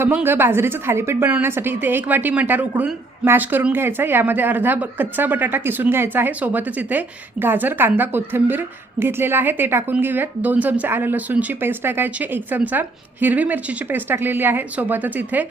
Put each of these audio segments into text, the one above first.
खमंग बाजरीचं थालीपीठ बनवण्यासाठी इथे एक वाटी मटार उकडून मॅश करून घ्यायचं. यामध्ये अर्धा ब कच्चा बटाटा किसून घ्यायचा आहे. सोबतच इथे गाजर कांदा कोथिंबीर घेतलेला आहे. ते टाकून घेऊयात. दोन चमचे आलं लसूणची पेस्ट टाकायची. एक चमचा हिरवी मिरचीची पेस्ट टाकलेली आहे. सोबतच इथे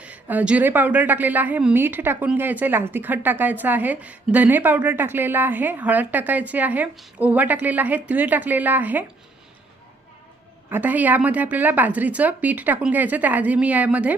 जिरे पावडर टाकलेलं आहे. मीठ टाकून घ्यायचं आहे. लाल तिखट टाकायचं आहे. धने पावडर टाकलेलं आहे. हळद टाकायची आहे. ओवा टाकलेला आहे. तीळ टाकलेला आहे. आता हे यामध्ये आपल्याला बाजरीचं पीठ टाकून घ्यायचं आहे. त्याआधी मी यामध्ये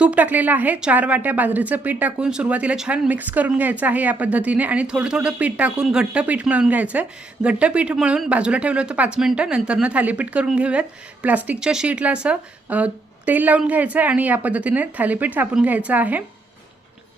तूप टाकलेलं आहे. चार वाट्या बाजरीचं पीठ टाकून सुरुवातीला छान मिक्स करून घ्यायचं आहे या पद्धतीने आणि थोडं थोडं पीठ टाकून घट्ट पीठ मळून घ्यायचं आहे. घट्ट पीठ मळून बाजूला ठेवलं होतं पाच मिनटं नंतरनं थालीपीठ करून घेऊयात. प्लास्टिकच्या शीटला असं तेल लावून घ्यायचं आहे आणि या पद्धतीने थालीपीठ थापून घ्यायचं आहे.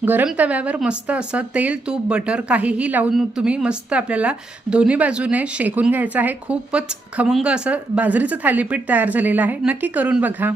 गरम तव्यावर मस्त असं तेल तूप बटर काहीही लावून तुम्ही मस्त आपल्याला दोन्ही बाजूने शेकून घ्यायचं आहे. खूपच खमंग असं बाजरीचं थालीपीठ तयार झालेलं आहे. नक्की करून बघा.